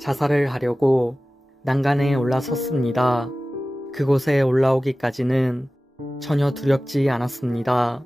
자살을 하려고 난간에 올라섰습니다. 그곳에 올라오기까지는 전혀 두렵지 않았습니다.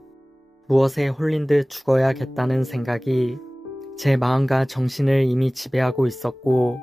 무엇에 홀린 듯 죽어야겠다는 생각이 제 마음과 정신을 이미 지배하고 있었고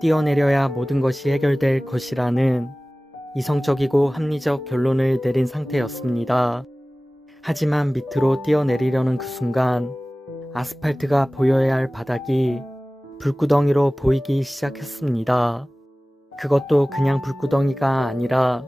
뛰어내려야 모든 것이 해결될 것이라는 이성적이고 합리적 결론을 내린 상태였습니다. 하지만 밑으로 뛰어내리려는 그 순간 아스팔트가 보여야 할 바닥이 불구덩이로 보이기 시작했습니다. 그것도 그냥 불구덩이가 아니라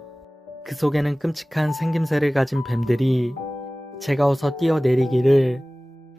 그 속에는 끔찍한 생김새를 가진 뱀들이 제가 어서 뛰어내리기를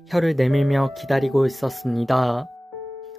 혀를 내밀며 기다리고 있었습니다.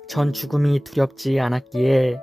전 죽음이 두렵지 않았기에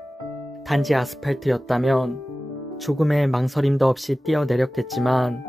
단지 아스팔트였다면 조금의 망설임도 없이 뛰어내렸겠지만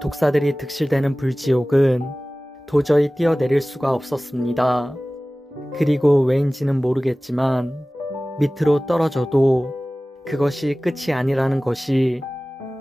독사들이 득실되는 불지옥은 도저히 뛰어내릴 수가 없었습니다. 그리고 왜인지는 모르겠지만 밑으로 떨어져도 그것이 끝이 아니라는 것이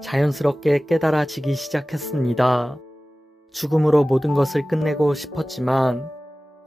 자연스럽게 깨달아지기 시작했습니다. 죽음으로 모든 것을 끝내고 싶었지만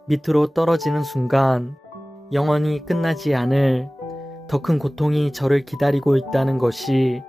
밑으로 떨어지는 순간 영원히 끝나지 않을 더 큰 고통이 저를 기다리고 있다는 것이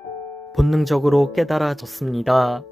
본능적으로 깨달아졌습니다.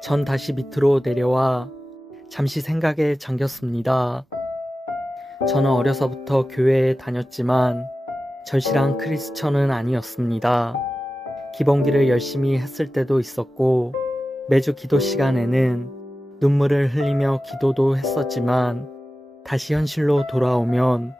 전 다시 밑으로 내려와 잠시 생각에 잠겼습니다. 저는 어려서부터 교회에 다녔지만 절실한 크리스천은 아니었습니다. 기본기를 열심히 했을 때도 있었고 매주 기도 시간에는 눈물을 흘리며 기도도 했었지만 다시 현실로 돌아오면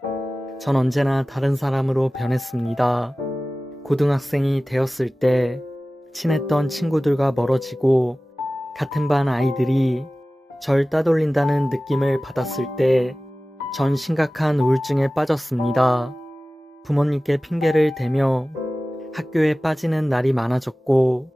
전 언제나 다른 사람으로 변했습니다. 고등학생이 되었을 때 친했던 친구들과 멀어지고 같은 반 아이들이 절 따돌린다는 느낌을 받았을 때 전 심각한 우울증에 빠졌습니다. 부모님께 핑계를 대며 학교에 빠지는 날이 많아졌고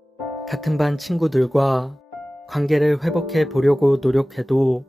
같은 반 친구들과 관계를 회복해 보려고 노력해도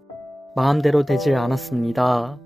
마음대로 되질 않았습니다.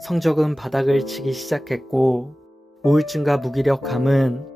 성적은 바닥을 치기 시작했고 우울증과 무기력함은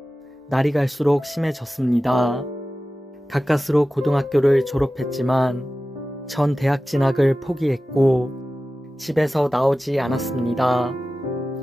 날이 갈수록 심해졌습니다. 가까스로 고등학교를 졸업했지만 전 대학 진학을 포기했고 집에서 나오지 않았습니다.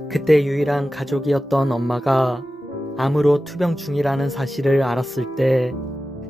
그때 유일한 가족이었던 엄마가 암으로 투병 중이라는 사실을 알았을 때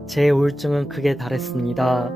제 우울증은 극에 달했습니다.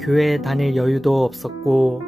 교회에 다닐 여유도 없었고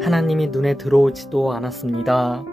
하나님이 눈에 들어오지도 않았습니다.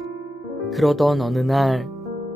그러던 어느 날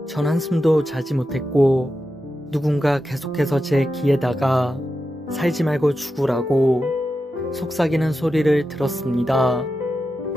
전 한숨도 자지 못했고 누군가 계속해서 제 귀에다가 살지 말고 죽으라고 속삭이는 소리를 들었습니다.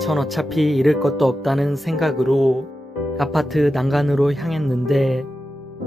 전 어차피 잃을 것도 없다는 생각으로 아파트 난간으로 향했는데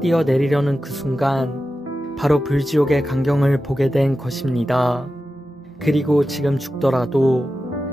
뛰어내리려는 그 순간 바로 불지옥의 광경을 보게 된 것입니다. 그리고 지금 죽더라도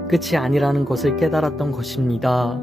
끝이 아니라는 것을 깨달았던 것입니다.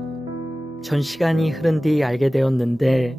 전 시간이 흐른 뒤 알게 되었는데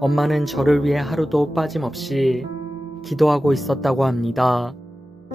엄마는 저를 위해 하루도 빠짐없이 기도하고 있었다고 합니다.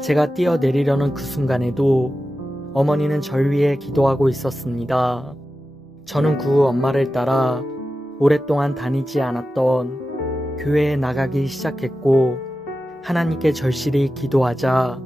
제가 뛰어내리려는 그 순간에도 어머니는 절 위해 기도하고 있었습니다. 저는 그 엄마를 따라 오랫동안 다니지 않았던 교회에 나가기 시작했고 하나님께 절실히 기도하자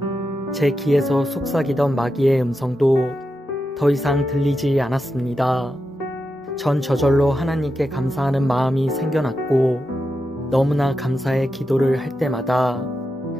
제 귀에서 속삭이던 마귀의 음성도 더 이상 들리지 않았습니다. 전 저절로 하나님께 감사하는 마음이 생겨났고 너무나 감사의 기도를 할 때마다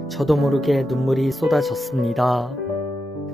저도 모르게 눈물이 쏟아졌습니다.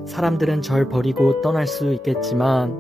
사람들은 절 버리고 떠날 수 있겠지만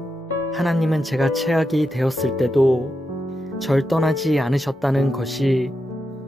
하나님은 제가 최악이 되었을 때도 절 떠나지 않으셨다는 것이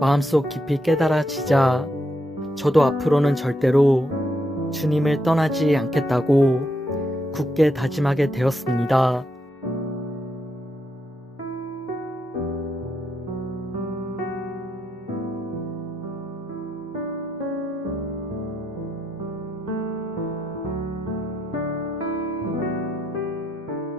마음속 깊이 깨달아지자 저도 앞으로는 절대로 주님을 떠나지 않겠다고 굳게 다짐하게 되었습니다.